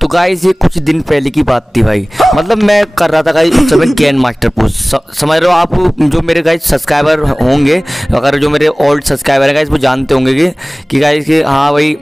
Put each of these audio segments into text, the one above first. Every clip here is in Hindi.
तो गाइस ये कुछ दिन पहले की बात थी भाई। मतलब मैं कर रहा था गाइस उस समय गैन मास्टर पोस्ट समझ रहे हो आप जो मेरे गाइस सब्सक्राइबर होंगे, अगर जो मेरे ओल्ड सब्सक्राइबर हैं गाइस वो जानते होंगे कि कि गाइस कि हाँ भाई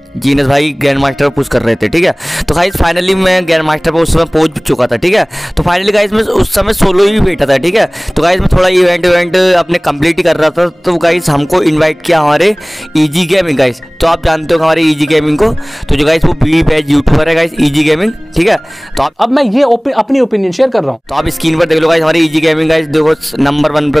जीनस भाई ग्रैंड मास्टर पुश कर रहे थे ठीक है? तो गाइस फाइनली मैं ग्रैंड मास्टर पर उस समय पहुँच चुका था ठीक है? तो फाइनली गाइस मैं उस समय सोलो ही बैठा था ठीक है? तो गाइस मैं थोड़ा इवेंट इवेंट अपने कंप्लीट ही कर रहा था तो गाइस हमको इनवाइट किया हमारे ईजी गेमिंग गाइस तो आप जानते हो हमारे ईजी गेमिंग को? तो जो गाइस वो बी बैच यूट्यूबर है गाइस ईजी गेमिंग ठीक है? तो आप अब मैं ये अपनी ओपिनियन शेयर कर रहा हूँ। तो आप स्क्रीन पर देख लो गाइस हमारे ईजी गेमिंग गाइस देखो नंबर वन पर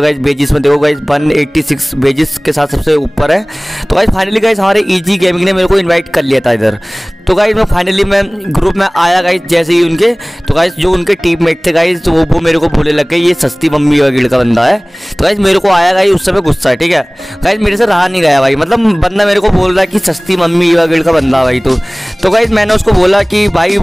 गाइस बेजिस में देखो गाइस 186 बेजिस के साथ सबसे ऊपर है। तो गाइस फाइनली गाइस हमारे ईजी गेमिंग ने मेरे को इनवाइट कर लिया था इधर। तो गाइज़ मैं फाइनली मैं ग्रुप में आया गाइज़ जैसे ही उनके तो गाइज़ जो उनके टीम मेट थे गाइज़ तो वो वो मेरे को बोले लग गए, ये सस्ती मम्मी वगैरह का बंदा है। तो गाइज़ मेरे को आया गाइज़ उस समय गुस्सा ठीक है? गाइज़ मेरे से रहा नहीं गया भाई। मतलब बंदा मेरे को बोल रहा है कि सस्ती मम्मी वगैरह का बंदा भाई तो। तो गाइज़ मैंने उसको बोला कि, भाई,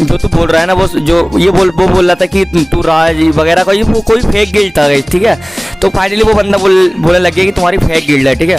जो तू बोल रहा है ना, वो जो ये बोल वो बोल रहा था कि तू राज वगैरह का वो कोई फेक गिल्ड था गाइज़ ठीक है? तो फाइनली वो बंदा बोल बोलने लग गया कि तुम्हारी फेक गिल्ड है, ठीक है?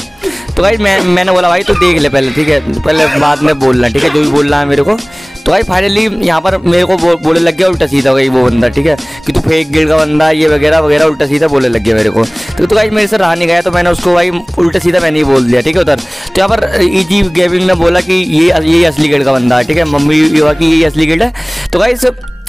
तो भाई मैं मैंने बोला, भाई, तू देख ले पहले, ठीक है? पहले बाद में बोलना ठीक है? जो भी बोलना है मेरे को। तो भाई फाइनली यहाँ पर मेरे को बो, बोलने लग गया उल्टा सीधा गई वो बंदा ठीक है? कि तू फेक गिर का बंदा ये वगैरह वगैरह उल्टा सीधा बोलने लग गया मेरे को। तो तो भाई मेरे से रहा नहीं गया तो मैंने उसको भाई उल्टा सीधा मैंने ही बोल दिया ठीक है उधर? तो यहाँ पर ईजी गेमिंग ने बोला कि ये ये असली गेड़ का बंदा है ठीक है? मम्मी युवा की ये असली गेड़ है। तो भाई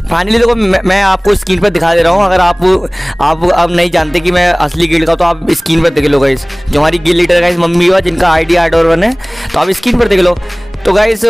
फाइनली देखो मैं, आपको स्क्रीन पर दिखा दे रहा हूँ। अगर आप आप अब नहीं जानते कि मैं असली गिल्ड का तो आप स्क्रीन पर देख लो गाइस जो हमारी गिल लीडर गाइस मम्मी हुआ जिनका आई डी आर्ट और वन है तो आप स्क्रीन पर देख लो। तो गाइस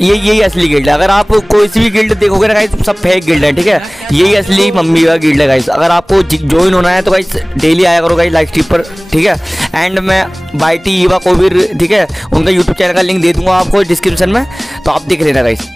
ये यही असली गिल्ड है। अगर आप कोई सी भी गिल्ड देखोगे ना गाइस सब फेक गिल्ड है ठीक है? यही असली मम्मी का गिल्ड है गाइस अगर आपको ज्वाइन होना है तो गाइस डेली आया करो गाइस लाइव स्ट्रीम पर ठीक है? एंड मैं बाई टी ईवा को भी ठीक है? उनका यूट्यूब चैनल का लिंक दे दूँगा आपको डिस्क्रिप्शन में। तो आप देख लेना गाइस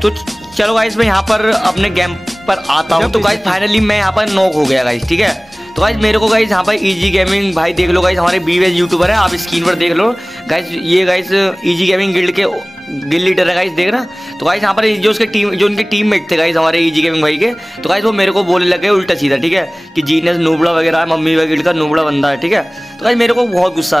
तो चलो गाइस मैं यहाँ पर अपने गेम पर आता हूँ। तो गाइस फाइनली मैं यहाँ पर नॉक हो गया गाइस ठीक है? तो गाइस मेरे को गाइस यहाँ पर इजी गेमिंग भाई देख लो गाइस हमारे बी यूट्यूबर है आप स्क्रीन पर देख लो। गाइस ये गाइस इजी गेमिंग गिल्ड के गिल लीडर है गाइस देख रहा तो गाइस यहाँ पर जो उसके टीम जो उनके टीम मेट थे गाइस हमारे ईजी गेमिंग भाई के तो गाइस वो मेरे को बोलने लगे उल्टा सीधा, ठीक है? कि जीनियस नूबड़ा वगैरह मम्मी वगैरह का नूबड़ा बंदा है, ठीक है? तो गाइस मेरे को बहुत गुस्सा आ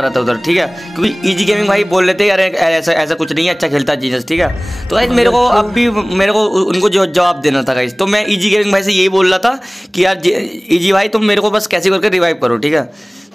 रहा था उधर, ठीक है? क्योंकि ईजी गेमिंग भाई बोल रहे थे, अरे ऐसा ऐसा कुछ नहीं है अच्छा खेलता है जीनियस ठीक है? तो गाइस मेरे को अब भी मेरे को उनको जो जवाब देना था गाइस तो मैं ईजी गेमिंग भाई से यही बोल रहा था कि यार ईजी भाई, तुम मेरे को बस कैसे करके रिवाइव करो, ठीक है?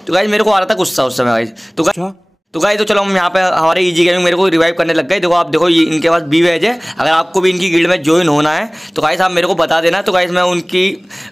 तो गाइस मेरे को आ रहा था गुस्सा उस समय गाइस तो गाइस तो गाइस तो चलो हम यहाँ पे हमारे इजी गेमिंग मेरे को रिवाइव करने लग गए। देखो आप देखो ये इनके पास बी वेज है। अगर आपको भी इनकी गिल्ड में ज्वाइन होना है तो गाइस आप मेरे को बता देना। तो गाइस मैं उनकी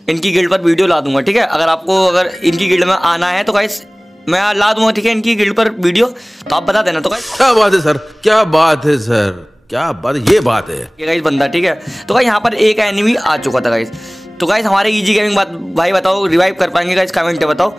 इनकी गिल्ड पर वीडियो ला दूँगा ठीक है? अगर आपको अगर इनकी गिल्ड में आना है तो गाइस मैं ला दूँगा ठीक है इनकी गिल्ड पर वीडियो तो आप बता देना तो गाइस क्या बात है सर? क्या बात है सर? क्या बात ये बात है। ये गाइस बंदा ठीक है? तो गाइस यहाँ पर एक एनिमी आ चुका था गाइस तो गाइस हमारे इजी गेमिंग बात भाई बताओ रिवाइव कर पाएँगे गाइस कमेंट बताओ।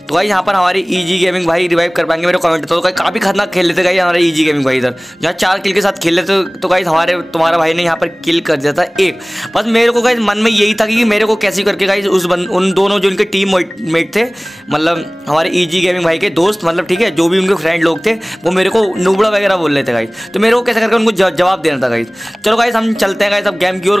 तो भाई यहाँ पर हमारी इजी गेमिंग भाई रिवाइव कर पाएँगे मेरे कमेंट तो काफ़ी खतरनाक खेल लेते गाई हमारे इजी गेमिंग भाई इधर। जहाँ चार किल के साथ खेल लेते तो गाइज़ हमारे, तुम्हारा भाई ने यहाँ पर किल कर दिया था एक। बस मेरे को गाइज़ मन में यही था कि मेरे को कैसे करके गाइज़ उस बन, उन दोनों जो उनके टीम मेट थे मतलब हमारे ईजी गेमिंग भाई के दोस्त मतलब ठीक है, जो भी उनके फ्रेंड लोग थे, वो मेरे को नुबड़ा वगैरह बोल रहे थे गाइज़ तो मेरे को कैसे करके उनको जवाब देना था गाइज़ चलो गाइज़ हम चलते हैं गाइज़ अब गेम की ओर।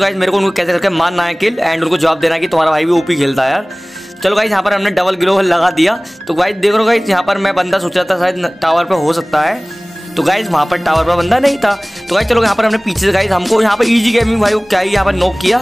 गाइज़ मेरे को उनको कैसे करके मानना है किल एंड उनको जवाब देना है कि तुम्हारा भाई भी ओपी खेलता है यार। चलो गाइज़ यहाँ पर हमने डबल ग्लो लगा दिया। तो गाइज़ देख लो गाइज़ यहाँ पर मैं बंदा सोच रहा था शायद टावर पर हो सकता है। तो गाइज़ वहाँ पर टावर पर बंदा नहीं था। तो गाइज़ चलो यहाँ पर हमने पीछे से गाइज़ हमको यहाँ पर इजी गेमिंग भाई, क्या ही यहाँ पर नोक किया।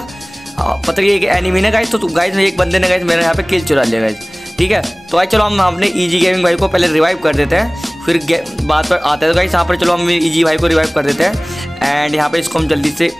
पता एक एनिमी ने गाइज़ तो गाइज़ एक बंदे ने गाइज़ मेरे यहाँ पे किल चुरा लिया गाइज़ ठीक है? तो भाई चलो हम अपने इजी गेमिंग भाई को पहले रिवाइव कर देते हैं। फिर बात पर आते हैं तो गाइस यहाँ पर चलो हम इजी भाई को रिवाइव कर देते हैं। एंड यहाँ पे इसको हम जल्दी से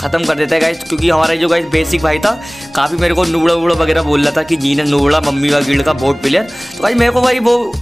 ख़त्म कर देता है गाइस क्योंकि हमारा जो गाइस बेसिक भाई था, काफ़ी मेरे को नुबड़ा वुबड़ा वगैरह बोल रहा था कि जी ने नुबड़ा, मम्मी का गिल्ड का बोर्ड प्लेयर तो भाई मेरे को भाई वो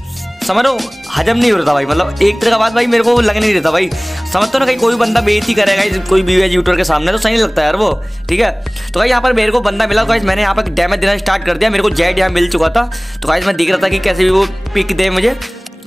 समझ, हजम नहीं हो रहा था भाई। मतलब एक तरह का बात भाई मेरे को लग नहीं रहता भाई। समझते ना कहीं कोई बंदा बेइज्जती करेगा कोई बी वे यूटर के सामने तो सही नहीं लगता यार वो, ठीक है? तो भाई यहाँ पर मेरे को बंदा मिला गाइस मैंने यहाँ पर डैमेज देना स्टार्ट कर दिया, मेरे को जेड यहाँ मिल चुका था। तो गाइस मैं देख रहा था कि कैसे भी वो पिक दे मुझे।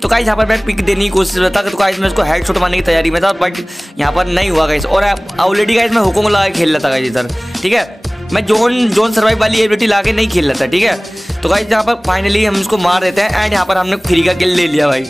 तो गाइस यहाँ पर मैं पिक देने की कोशिश करता तो गाइस मैं उसको हेड शॉट मारने की तैयारी में था बट यहाँ पर नहीं हुआ गाइस और ऑलरेडी गाइस मैं हुकुम लगा खेल रहा था गाइस इधर, ठीक है? मैं जोन जोन सर्वाइव वाली एबिलिटी ला के नहीं खेल रहा था, ठीक है? तो गाइस यहाँ पर फाइनली हम इसको मार देते हैं एंड यहाँ पर हमने फ्री का किल ले लिया भाई।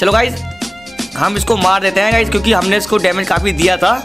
चलो गाइस हम इसको मार देते हैं गाइस क्योंकि हमने इसको डैमेज काफ़ी दिया था।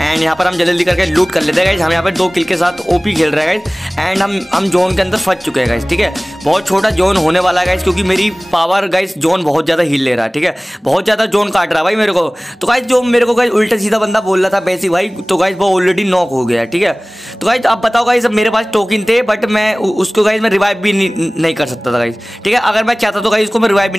एंड यहाँ पर हम जल्दी करके लूट कर लेते हैं गाइज़ हम यहाँ पर दो किल के साथ ओपी खेल रहे हैं गाइज़ एंड हम हम जोन के अंदर फंस चुके हैं गाइज़ ठीक है? बहुत छोटा जोन होने वाला गाइज़ क्योंकि मेरी पावर गाइज़ जोन बहुत ज़्यादा हिल ले रहा है ठीक है? बहुत ज़्यादा जोन काट रहा है भाई मेरे को। तो गाइज़ जो मेरे को गाइज़ उल्टा सीधा बंदा बोल रहा था पैसी भाई तो गाइस वो ऑलरेडी नॉक हो गया ठीक है? तो गाइज़ अब बताओ गाइज़ मेरे पास टोकन थे बट मैं उसको गाइज़ मैं रिवाइव भी नहीं, कर सकता था गाइज़ ठीक है? अगर मैं चाहता तो गाइज़ उसको मैं रिवाइव भी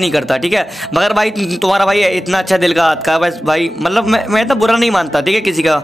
नहीं करता ठीक है? मगर भाई तुम्हारा भाई इतना अच्छा दिल का हाथ का बस भाई मतलब मैं मैं इतना बुरा नहीं मानता ठीक है किसी का?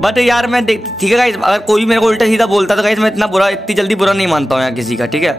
बट यार मैं देख, ठीक है गाइस अगर कोई मेरे को उल्टा सीधा बोलता तो गाइस मैं इतना बुरा, इतनी जल्दी बुरा नहीं मानता हूँ यार किसी का, ठीक है?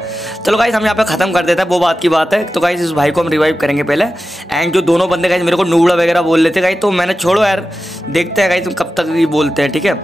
चलो गाइस हम यहाँ पे ख़त्म कर देते हैं, वो बात की बात है। तो गाइस इस भाई को हम रिवाइव करेंगे पहले। एंड जो दोनों बंदे गाइस मेरे को नूबड़ा वगैरह बोल लेते गाइस तो मैंने छोड़ो यार, देखते हैं गाइस कब तक ये बोलते हैं, ठीक है?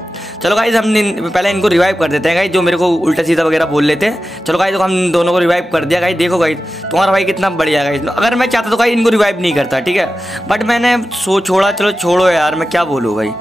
चलो गाइस हम पहले इनको रिवाइव कर देते हैं गाइस जो मेरे को उल्टा सीधा वगैरह बोल लेते हैं। चलो गाइस तो हम दोनों को रिवाइव कर दिया गाइस देखो गाइस तुम्हारा भाई कितना बढ़िया गाइस अगर मैं चाहता तो गाइस इनको रिवाइव नहीं करता, ठीक है? बट मैंने सो, छोड़ा, चलो छोड़ो यार, मैं क्या बोलूँ भाई?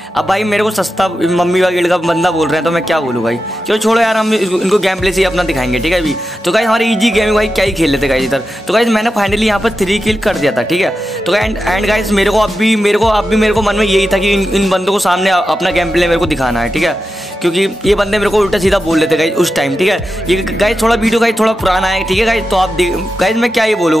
अब भाई मेरे को सस्ता मम्मी गिल्ड का बंदा बोल रहे हैं तो मैं क्या बोलूँ भाई? चलो छोड़ो यार, हम इनको गेम प्ले से ही अपना दिखाएँगे, ठीक है अभी? तो गाइज़ हमारी इजी गेम भाई, क्या ही खेल लेते गाइज़ इधर? तो गाइज़ मैंने फाइनली यहाँ पर थ्री किल कर दिया था, ठीक है? तो एंड एंड गाइज़ मेरे को अब भी, मेरे को अब भी, मेरे को मन में यही था कि इन इन बंदों को सामने अपना गेम प्ले मेरे को दिखाना है, ठीक है? क्योंकि ये बंदे मेरे को उल्टा सीधा बोल लेते गाइज़ उस टाइम ठीक है? ये गाइज़ थोड़ा वीडियो गाइज़ थोड़ा पुराना है, ठीक है गाइज़ तो आप गाइज़ मैं क्या ही बोलूँ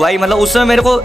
भाई? मतलब उस समय मेरे को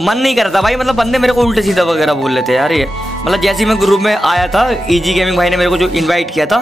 मन नहीं करता भाई मतलब बंदे मेरे को उल्टे सीधा वगैरह बोल लेते यार ये। मतलब जैसे मैं ग्रुप में आया था इजी गेमिंग भाई ने मेरे को जो इनवाइट किया था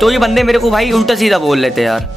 तो ये बंदे मेरे को भाई उल्टा सीधा बोल लेते यार।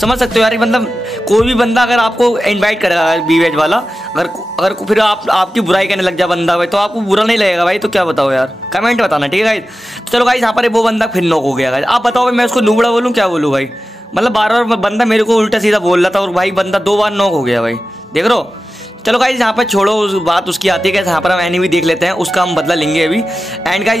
समझ सकते हो यार मतलब कोई भी बंदा अगर आपको इनवाइट करेगा बी वेज वाला, अगर अगर फिर आप, आपकी बुराई करने लग जाए बंदा भाई तो आपको बुरा नहीं लगेगा भाई तो क्या बताओ यार। कमेंट बताना, ठीक है भाई तो चलो भाई यहाँ पर वो बंदा फिर नोक हो गया भाई आप बताओ भाई, मैं उसको नूबड़ा बोलूँ, क्या बोलूँ भाई? मतलब बार बार बंदा मेरे को उल्टा सीधा बोल रहा था और भाई बंदा दो बार नोक हो गया भाई। देख रहे हो? चलो गाइज़ यहाँ पर छोड़ो उस बात, उसकी आती है यहाँ पर हम एनिमी देख लेते हैं, उसका हम बदला लेंगे अभी। एंड गाइज़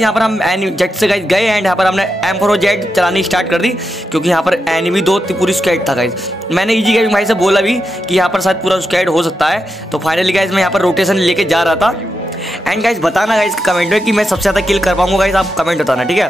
यहाँ पर हम एनिमी जेट से गाइज़ गए एंड यहाँ पर हमने एम फोर जेट चलानी स्टार्ट कर दी, क्योंकि यहाँ पर एनिमी दो पूरी स्कैड था गाइज़ मैंने इजी गाइज़ भाई से बोला भी कि यहाँ पर शायद पूरा स्कैड हो सकता है। तो फाइनली गाइज़ मैं यहाँ पर रोटेशन लेके जा रहा था। एंड गाइज़ बताना गाइज़ कमेंट में कि मैं सबसे ज़्यादा किल कर पाऊँगा गाइज़ आप कमेंट बताना, ठीक है?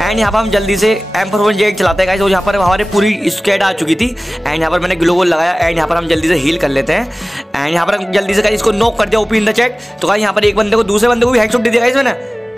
एंड यहाँ पर हम जल्दी से एम फोर वन जेट चलाते हैं गाइज़ और यहाँ पर हमारे पूरी स्केट आ चुकी थी। एंड यहाँ पर मैंने ग्लोबल लगाया एंड यहाँ पर हम जल्दी से हील कर लेते हैं। एंड यहाँ पर हम जल्दी से गाइज़ इसको नोक कर दिया ओपी इन द चैट तो गाइज़ यहाँ पर एक बंदे को, दूसरे बंदे को भी हेडशॉट दे दिया गाइज़ मैंने।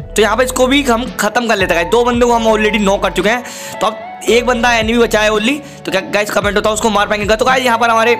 तो यहाँ पर इसको भी हम खत्म कर लेते हैं दो बंदे को हम ऑलरेडी नोक कर चुके हैं। तो अब एक बंदा एनिमी बचा है ओनली तो क्या गाइज़ कमेंट होता है उसको मार पाएँगे। तो गाइज़ यहाँ पर हमारे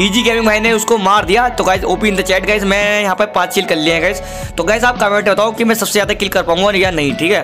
इजी गेमिंग भाई ने उसको मार दिया। तो guys OP in the chat guys मैं यहाँ पर पाँच किल कर लिए हैं गाइज़ तो गाइज़ आप कमेंट बताओ कि मैं सबसे ज़्यादा किल कर पाऊँगा या नहीं, ठीक है?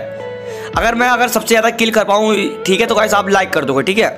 अगर मैं अगर सबसे ज़्यादा किल कर पाऊँ, ठीक है तो गाइज़ आप लाइक कर दोगे, ठीक है?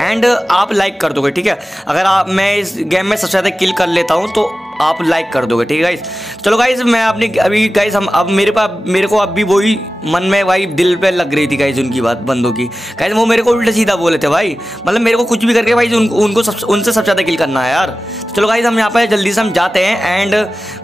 एंड आप लाइक कर दोगे, ठीक है? अगर आप, मैं इस गेम में सबसे ज़्यादा किल कर लेता हूँ तो आप लाइक कर दोगे ठीक है गाइस चलो गाइस मैं अपनी अभी गाइस हम अब मेरे पास मेरे को अब भी वही मन में भाई दिल पे लग रही थी गाइस उनकी बात बंदों की। गाइस वो मेरे को उल्टा सीधा बोले थे भाई। मतलब मेरे को कुछ भी करके भाई उन, उनको सब उनसे सबसे ज़्यादा किल करना है यार। चलो गाइस हम यहाँ पे जल्दी से हम जाते हैं एंड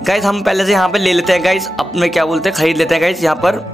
गाइस हम पहले से यहाँ पे ले लेते हैं गाइस अपने क्या बोलते हैं खरीद लेते हैं गाइस यहाँ पर।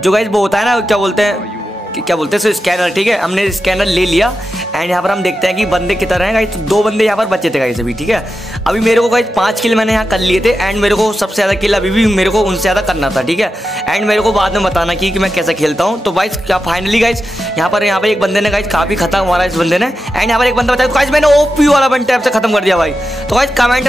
जो गाइस वो होता है ना क्या बोलते हैं? क्या बोलते हैं स्कैनर ठीक है? हमने स्कैनर ले लिया एंड यहाँ पर हम देखते हैं कि बंदे कितना हैं गाइस दो बंदे यहाँ पर बचे थे गाइस अभी ठीक है? अभी मेरे को गाइस पाँच किल मैंने यहाँ कर लिए थे एंड मेरे को सबसे ज़्यादा किल अभी भी मेरे को उनसे ज़्यादा करना था ठीक है? एंड मेरे को बाद में बताना कि, मैं कैसे खेलता हूँ। तो गाइस क्या फाइनली गाइस यहाँ पर यहाँ पर एक बंदे ने गाइस काफ़ी खत्म मारा इस बंदे ने एंड यहाँ पर एक बंदा बताया गाइस मैंने ओपी वाला बन टाइप से खत्म कर दिया भाई। तो गाइस कमेंट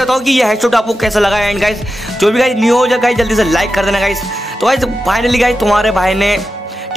बताओ कि ये हेडशॉट आपको कैसा लगा एंड गाइस जो भी गाइस न्यू हो जाए गाइस जल्दी से लाइक कर देना गाइस तो गाइस फाइनली गाइस तुम्हारे भाई ने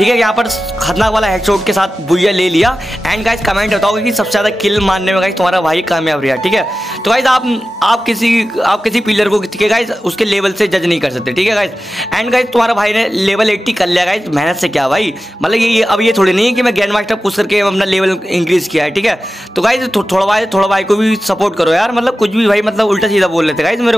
ठीक है, यहाँ पर खतरनाक वाला हेडशॉट के साथ बुया ले लिया। एंड गाइज़ कमेंट बताओगे कि सबसे ज़्यादा किल मारने में गाइज़ तुम्हारा भाई कामयाब रहा, ठीक है? तो गाइज़ आप आप किसी आप किसी पिलर को, ठीक है गाइज़ उसके लेवल से जज नहीं कर सकते, ठीक है गाइज़ एंड गाइज़ तुम्हारा भाई ने लेवल एट्टी कर लिया गाइज़ मेहनत से क्या भाई? मतलब ये अब ये थोड़ी नहीं है कि मैं ग्रैंड मास्टर पुश करके अपना लेवल इंक्रीज किया है, ठीक है? तो गाइज़ थोड़ा भाई थोड़ा भाई को भी सपोर्ट करो यार मतलब कुछ भी भाई मतलब उल्टा सीधा बोल लेते गाइज़ मेरे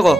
को।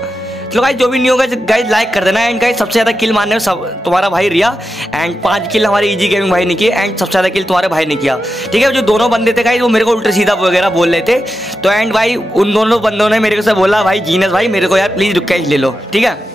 चलो गाइज़ जो भी नहीं होगा गाइज़ लाइक कर देना एंड गाइज़ सबसे ज़्यादा किल मारने में सब, तुम्हारा भाई रिया एंड पाँच किल हमारे इजी गेमिंग भाई ने किए एंड सबसे ज़्यादा किल तुम्हारे भाई ने किया। ठीक है, जो दोनों बंदे थे गाइज़ वो मेरे को उल्टे सीधा वगैरह बोल रहे थे। तो एंड भाई, उन दोनों बंदों ने मेरे को से बोला, भाई जीनस भाई, मेरे को यार प्लीज़ रिक्वेस्ट ले लो। ठीक है?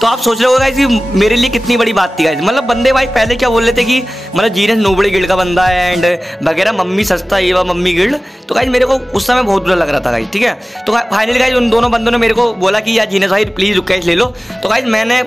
तो आप सोच रहे हो गाइज़ कि मेरे लिए कितनी बड़ी बात थी गाइज़ मतलब बंदे भाई पहले क्या बोल रहे थे कि मतलब जीनस नोबड़ी गिल्ड का बंदा है एंड वगैरह, मम्मी सस्ता, ये वा मम्मी गिल्ड। तो गाइज़ मेरे को उस समय बहुत बुरा लग रहा था गाइज़ ठीक है? तो फाइनली गाइज़ उन दोनों बंदों ने मेरे को बोला कि यार जीनस भाई प्लीज़ रुकेश ले लो। तो गाइज़ मैंने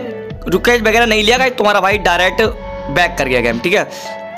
रुकेश वगैरह नहीं लिया गाइज़ तुम्हारा भाई डायरेक्ट बैक कर गया गेम ठीक है?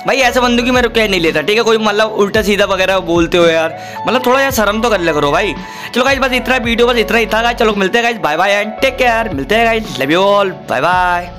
भाई, ऐसे बंदों की मैं कह नहीं लेता, ठीक है? कोई मतलब उल्टा सीधा वगैरह बोलते हो यार। मतलब थोड़ा यार शर्म तो कर ले करो भाई। चलो गाइज़ बस इतना वीडियो बस इतना ही था गाइज़ चलो मिलते हैं guys bye bye and take care मिलते हैं guys love you all bye bye